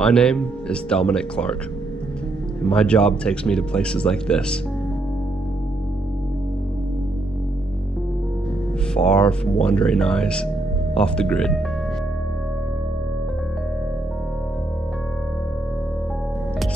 My name is Dominic Clark, and my job takes me to places like this. Far from wandering eyes, off the grid.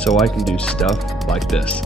So I can do stuff like this.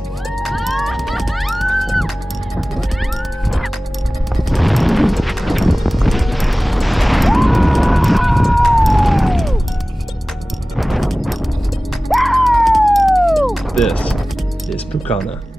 This is Pukana.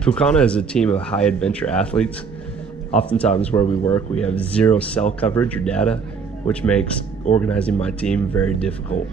Pukana is a team of high adventure athletes. Oftentimes, where we work, we have zero cell coverage or data, which makes organizing my team very difficult.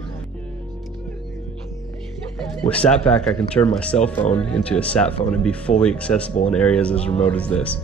With SatPaq, I can turn my cell phone into a sat phone and be fully accessible in areas as remote as this.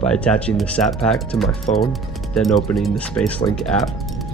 By attaching the SatPaq to my phone, then opening the SpaceLink app,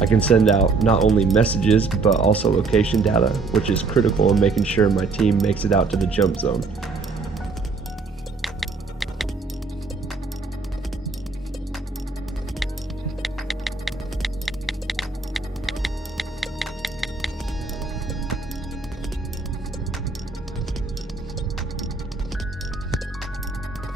I can send out not only messages but also location data, which is critical in making sure my team makes it out to the jump zone.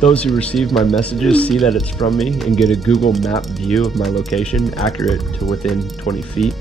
Those who receive my messages see that it's from me and get a Google Map view of my location accurate to within 20 feet.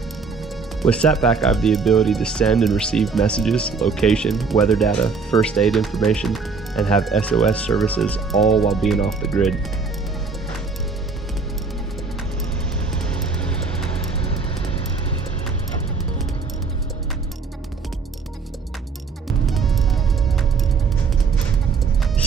With SatPaq, I have the ability to send and receive messages, location, weather data, first aid information, and have SOS services all while being off the grid.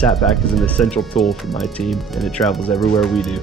SatPaq is an essential tool for my team and it travels everywhere we do.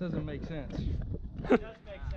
Doesn't make sense.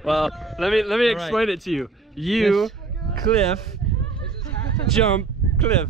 Well, let me let me All right. explain it to you. You, Cliff, jump, Cliff.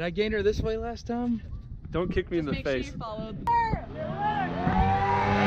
Did I gain her this way last time? Don't kick me in the Make sure face. you follow.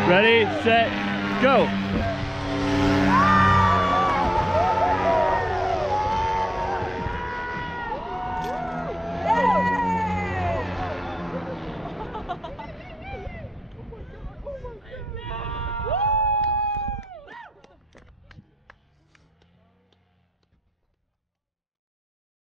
Ready, set, go.